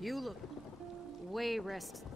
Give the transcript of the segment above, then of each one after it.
You look way restless.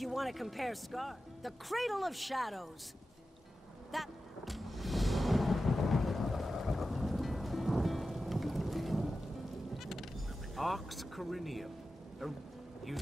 You want to compare Scar, the Cradle of Shadows. That... Ox Corinium. Er, you...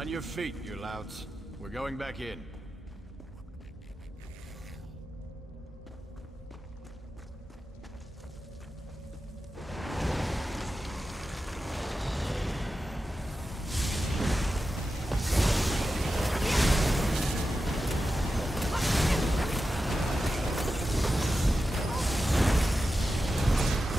On your feet, you louts. We're going back in.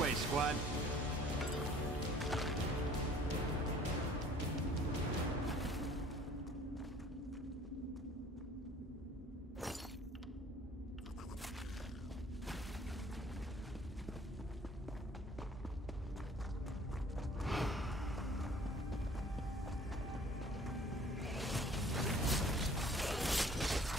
Way, squad.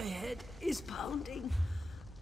My head is pounding.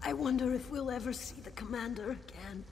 I wonder if we'll ever see the commander again.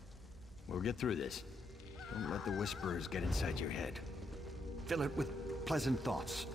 We'll get through this. Don't let the Whisperers get inside your head. Fill it with pleasant thoughts.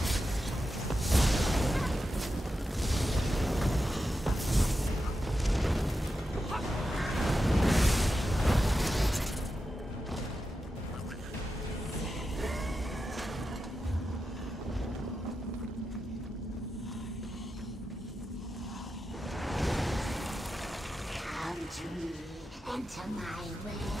My will.